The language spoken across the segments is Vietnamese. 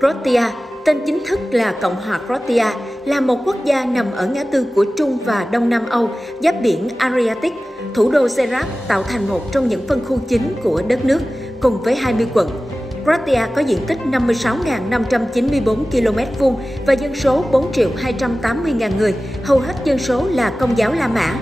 Croatia, tên chính thức là Cộng hòa Croatia, là một quốc gia nằm ở ngã tư của Trung và Đông Nam Âu, giáp biển Adriatic. Thủ đô Zagreb tạo thành một trong những phân khu chính của đất nước, cùng với 20 quận. Croatia có diện tích 56.594 km vuông và dân số 4.280.000 người, hầu hết dân số là công giáo La Mã.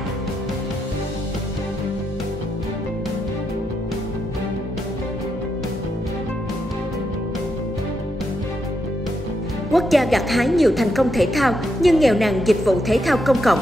Quốc gia gặt hái nhiều thành công thể thao nhưng nghèo nàn dịch vụ thể thao công cộng.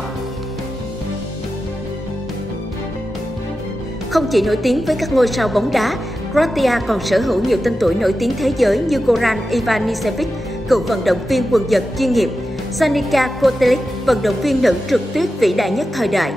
Không chỉ nổi tiếng với các ngôi sao bóng đá, Croatia còn sở hữu nhiều tên tuổi nổi tiếng thế giới như Goran Ivanisevic, cựu vận động viên quần vợt chuyên nghiệp, Sanika Kotelic, vận động viên nữ trượt tuyết vĩ đại nhất thời đại.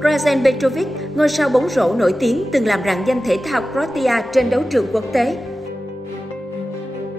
Drazen Petrovic, ngôi sao bóng rổ nổi tiếng từng làm rạng danh thể thao Croatia trên đấu trường quốc tế.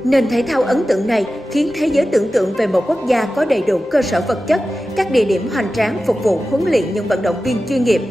Nền thể thao ấn tượng này khiến thế giới tưởng tượng về một quốc gia có đầy đủ cơ sở vật chất, các địa điểm hoành tráng phục vụ huấn luyện những vận động viên chuyên nghiệp.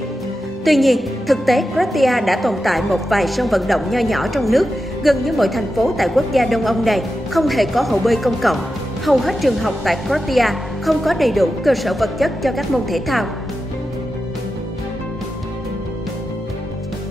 Tuy nhiên, thực tế Croatia đã tồn tại một vài sân vận động nho nhỏ trong nước, gần như mọi thành phố tại quốc gia Đông Âu này không hề có hồ bơi công cộng. Hầu hết trường học tại Croatia không có đầy đủ cơ sở vật chất cho các môn thể thao.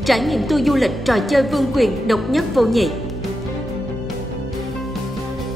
Trải nghiệm tour du lịch trò chơi vương quyền độc nhất vô nhị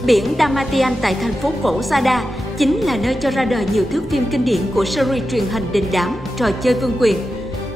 Biển Damatian tại thành phố cổ Sada chính là nơi cho ra đời nhiều thước phim kinh điển của series truyền hình đình đám trò chơi vương quyền.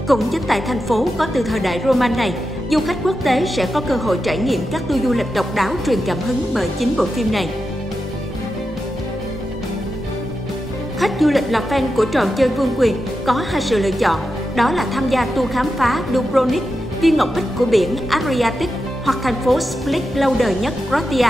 Cũng chính tại thành phố có từ thời đại Roman này, du khách quốc tế sẽ có cơ hội trải nghiệm các tour du lịch độc đáo truyền cảm hứng bởi chính bộ phim này. Khách du lịch là fan của trò chơi vương quyền có hai sự lựa chọn, đó là tham gia tour khám phá Dubrovnik, viên ngọc bích của biển Adriatic hoặc thành phố Split lâu đời nhất Croatia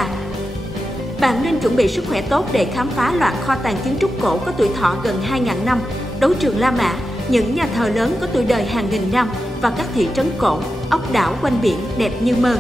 bạn nên chuẩn bị sức khỏe tốt để khám phá loạt kho tàng kiến trúc cổ có tuổi thọ gần 2.000 năm, đấu trường La Mã, những nhà thờ lớn có tuổi đời hàng nghìn năm và các thị trấn cổ, ốc đảo quanh biển đẹp như mơ.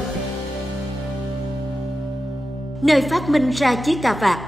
Nơi phát minh ra chiếc cà vạt.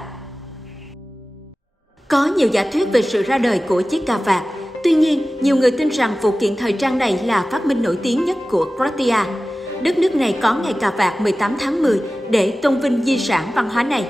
Có nhiều giả thuyết về sự ra đời của chiếc cà vạt, tuy nhiên nhiều người tin rằng phụ kiện thời trang này là phát minh nổi tiếng nhất của Croatia đất nước này có ngày cà vạt 18 tháng 10 để tôn vinh di sản văn hóa này.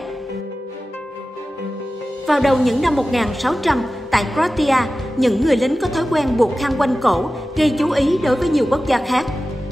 Vào đầu những năm 1600, tại Croatia, những người lính có thói quen buộc khăn quanh cổ, gây chú ý đối với nhiều quốc gia khác.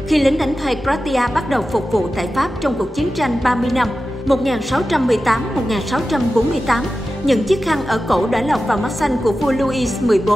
Khi lính đánh thuê Croatia bắt đầu phục vụ tại Pháp trong cuộc chiến tranh 30 năm, 1618-1648, những chiếc khăn ở cổ đã lọt vào mắt xanh của vua Louis XIV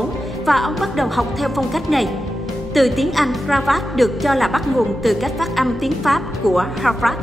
và ông bắt đầu học theo phong cách này. Từ tiếng Anh, cravat được cho là bắt nguồn từ cách phát âm tiếng Pháp của Harvard.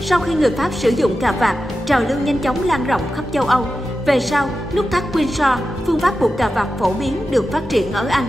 Sau khi người Pháp sử dụng cà vạt, trào lưu nhanh chóng lan rộng khắp châu Âu. Về sau, nút thắt Windsor, phương pháp buộc cà vạt phổ biến được phát triển ở Anh.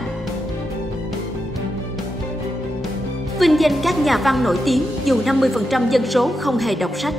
Vinh danh các nhà văn nổi tiếng dù 50% dân số không hề đọc sách.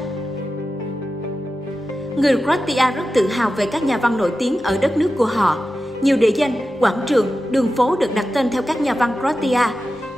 Người Croatia rất tự hào về các nhà văn nổi tiếng ở đất nước của họ nhiều địa danh, quảng trường, đường phố được đặt tên theo các nhà văn Croatia.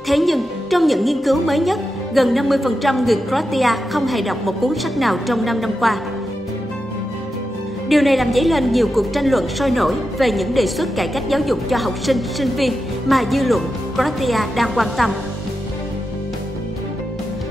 Thế nhưng, trong những nghiên cứu mới nhất, gần 50% người Croatia không hề đọc một cuốn sách nào trong 5 năm qua. Điều này làm dấy lên nhiều cuộc tranh luận sôi nổi về những đề xuất cải cách giáo dục cho học sinh, sinh viên mà dư luận Croatia đang quan tâm.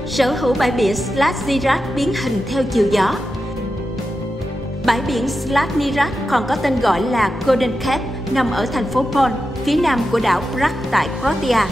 Sở hữu bãi biển Slazirat biến hình theo chiều gió. Bãi biển Slatnirat còn có tên gọi là Golden Cape nằm ở thành phố Pol, phía nam của đảo Brac tại Croatia.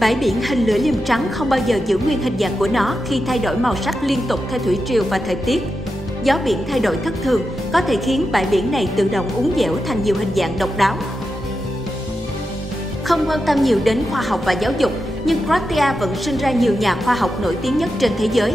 Bãi biển hình lưỡi liềm trắng không bao giờ giữ nguyên hình dạng của nó khi thay đổi màu sắc liên tục theo thủy triều và thời tiết. Gió biển thay đổi thất thường có thể khiến bãi biển này tự động uốn dẻo thành nhiều hình dạng độc đáo. Không quan tâm nhiều đến khoa học và giáo dục, nhưng Croatia vẫn sinh ra nhiều nhà khoa học nổi tiếng nhất trên thế giới.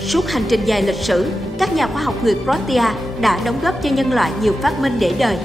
Suốt hành trình dài lịch sử, các nhà khoa học người Croatia đã đóng góp cho nhân loại nhiều phát minh để đời.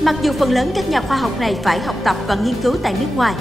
Mặc dù phần lớn các nhà khoa học này phải học tập và nghiên cứu tại nước ngoài.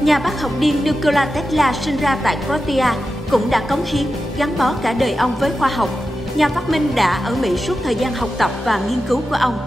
Nhà bác học điên Nikola Tesla sinh ra tại Croatia cũng đã cống hiến, gắn bó cả đời ông với khoa học. Nhà phát minh đã ở Mỹ suốt thời gian học tập và nghiên cứu của ông.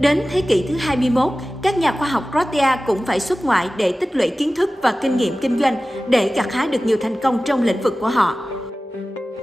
Đến thế kỷ thứ 21, các nhà khoa học Croatia cũng phải xuất ngoại để tích lũy kiến thức và kinh nghiệm kinh doanh để gặt hái được nhiều thành công trong lĩnh vực của họ.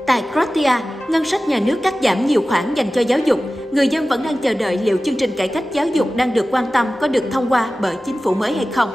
Tại Croatia, ngân sách nhà nước cắt giảm nhiều khoản dành cho giáo dục. Người dân vẫn đang chờ đợi liệu chương trình cải cách giáo dục đang được quan tâm có được thông qua bởi chính phủ mới hay không.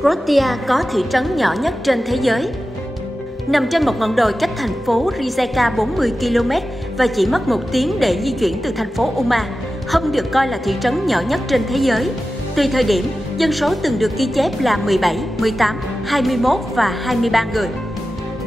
Croatia có thị trấn nhỏ nhất trên thế giới. Nằm trên một ngọn đồi cách thành phố Rijeka 40 km và chỉ mất một tiếng để di chuyển từ thành phố Uma, Không được coi là thị trấn nhỏ nhất trên thế giới. Tùy thời điểm, dân số từng được ghi chép là 17, 18, 21 và 23 người.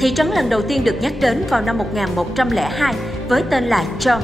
Thị trấn lần đầu tiên được nhắc đến vào năm 1102 với tên là John.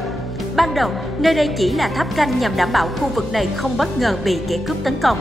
Ban đầu, nơi đây chỉ là tháp canh nhằm đảm bảo khu vực này không bất ngờ bị kẻ cướp tấn công.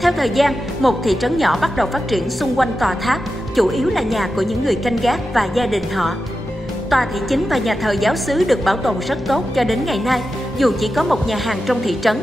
Theo thời gian, một thị trấn nhỏ bắt đầu phát triển xung quanh tòa tháp, chủ yếu là nhà của những người canh gác và gia đình họ. Tòa thị chính và nhà thờ giáo xứ được bảo tồn rất tốt cho đến ngày nay, dù chỉ có một nhà hàng trong thị trấn.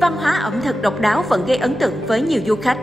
Văn hóa ẩm thực độc đáo vẫn gây ấn tượng với nhiều du khách.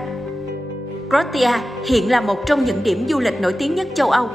Croatia hiện là một trong những điểm du lịch nổi tiếng nhất châu Âu.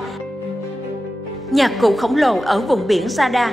Nhạc cụ khổng lồ ở vùng biển Zada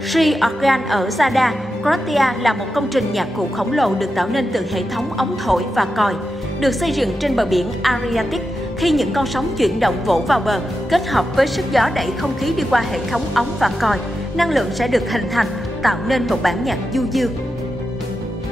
Sri Organ ở Zada, Croatia là một công trình nhạc cụ khổng lồ được tạo nên từ hệ thống ống thổi và còi, được xây dựng trên bờ biển Adriatic khi những con sóng chuyển động vỗ vào bờ, kết hợp với sức gió đẩy không khí đi qua hệ thống ống và còi, năng lượng sẽ được hình thành, tạo nên một bản nhạc du dương.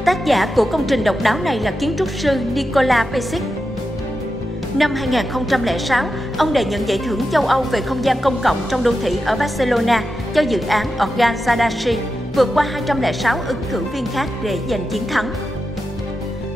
Tác giả của công trình độc đáo này là kiến trúc sư Nicola Pesic. Năm 2006, ông đã nhận giải thưởng châu Âu về không gian công cộng trong đô thị ở Barcelona cho dự án Organ Sadashi, vượt qua 206 ứng cử viên khác để giành chiến thắng.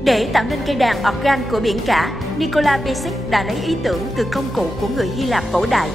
Để tạo nên cây đàn organ của biển cả, Nicola Pesic đã lấy ý tưởng từ công cụ của người Hy Lạp cổ đại.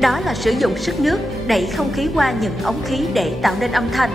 Đó là sử dụng sức nước đẩy không khí qua những ống khí để tạo nên âm thanh.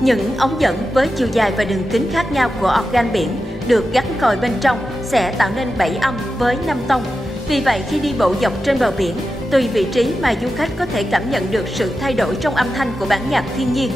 Những ống dẫn với chiều dài và đường kính khác nhau của organ biển được gắn còi bên trong sẽ tạo nên 7 âm với 5 tông. Vì vậy khi đi bộ dọc trên bờ biển, tùy vị trí mà du khách có thể cảm nhận được sự thay đổi trong âm thanh của bản nhạc thiên nhiên.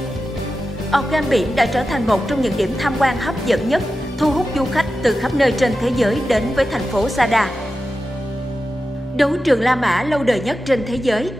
Organ biển đã trở thành một trong những điểm tham quan hấp dẫn nhất, thu hút du khách từ khắp nơi trên thế giới đến với thành phố Sada. Đấu trường La Mã lâu đời nhất trên thế giới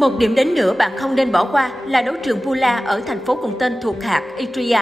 một điểm đến nữa bạn không nên bỏ qua là đấu trường Pula ở thành phố cùng tên thuộc hạt Istria.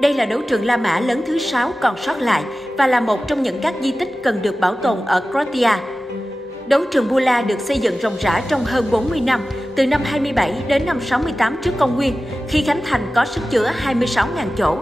Đây là đấu trường La Mã lớn thứ 6 còn sót lại và là một trong những các di tích cần được bảo tồn ở Croatia. Đấu trường Pula được xây dựng rộng rãi trong hơn 40 năm, từ năm 27 đến năm 68 trước công nguyên, khi khánh thành có sức chứa 26.000 chỗ.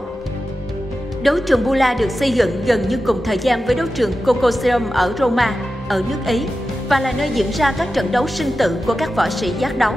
Đấu trường Pula được xây dựng gần như cùng thời gian với đấu trường Colosseum ở Roma, ở nước Ý, và là nơi diễn ra các trận đấu sinh tử của các võ sĩ giác đấu.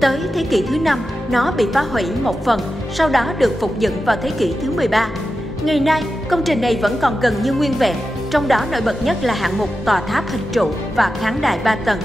Tới thế kỷ thứ năm, nó bị phá hủy một phần, sau đó được phục dựng vào thế kỷ thứ 13. Ngày nay, công trình này vẫn còn gần như nguyên vẹn, trong đó nổi bật nhất là hạng mục tòa tháp hình trụ và khán đài ba tầng.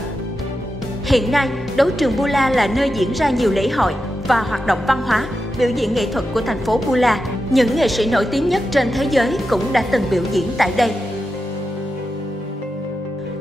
Hiện nay, đấu trường Bula là nơi diễn ra nhiều lễ hội và hoạt động văn hóa, biểu diễn nghệ thuật của thành phố Bula. Những nghệ sĩ nổi tiếng nhất trên thế giới cũng đã từng biểu diễn tại đây.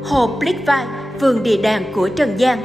Hồ Plikvai, vườn địa đàng của Trần gian.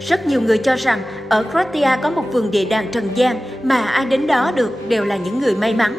Rất nhiều người cho rằng ở Croatia có một vườn địa đàng Trần gian mà ai đến đó được đều là những người may mắn.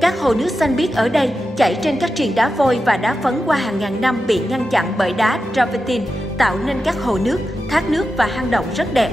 Các hồ nước xanh biếc ở đây chảy trên các triền đá vôi và đá phấn qua hàng ngàn năm bị ngăn chặn bởi đá travertine tạo nên các hồ nước, thác nước và hang động rất đẹp.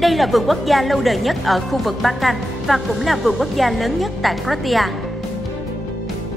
Đây là vườn quốc gia lâu đời nhất ở khu vực Balkan và cũng là vườn quốc gia lớn nhất tại Croatia.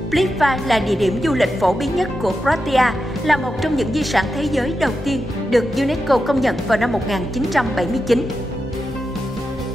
Plitvice là địa điểm du lịch phổ biến nhất của Croatia, là một trong những di sản thế giới đầu tiên được UNESCO công nhận vào năm 1979.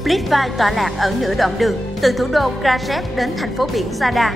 Plitvice tọa lạc ở nửa đoạn đường từ thủ đô Zagreb đến thành phố biển Zadar.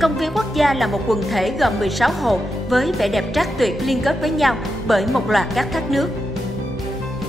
Công viên quốc gia là một quần thể gồm 16 hồ với vẻ đẹp trác tuyệt liên kết với nhau bởi một loạt các thác nước.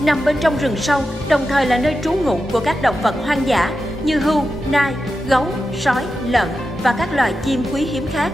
Nằm bên trong rừng sâu, đồng thời là nơi trú ngụ của các động vật hoang dã như hươu, nai, gấu, sói, lợn và các loài chim quý hiếm khác.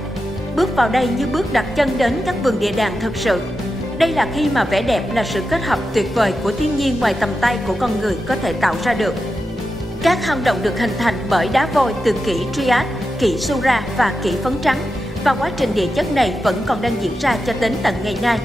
Bước vào đây như bước đặt chân đến các vườn địa đàng thực sự. Đây là khi mà vẻ đẹp là sự kết hợp tuyệt vời của thiên nhiên ngoài tầm tay của con người có thể tạo ra được. Các hang động được hình thành bởi đá vôi từ kỷ Trias, kỷ Sura và kỷ phấn trắng và quá trình địa chất này vẫn còn đang diễn ra cho đến tận ngày nay.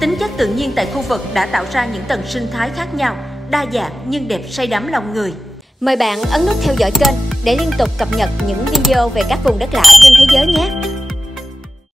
Tính chất tự nhiên tại khu vực đã tạo ra những tầng sinh thái khác nhau, đa dạng nhưng đẹp say đắm lòng người. Mời bạn ấn nút theo dõi kênh để liên tục cập nhật những video về các vùng đất lạ trên thế giới nhé!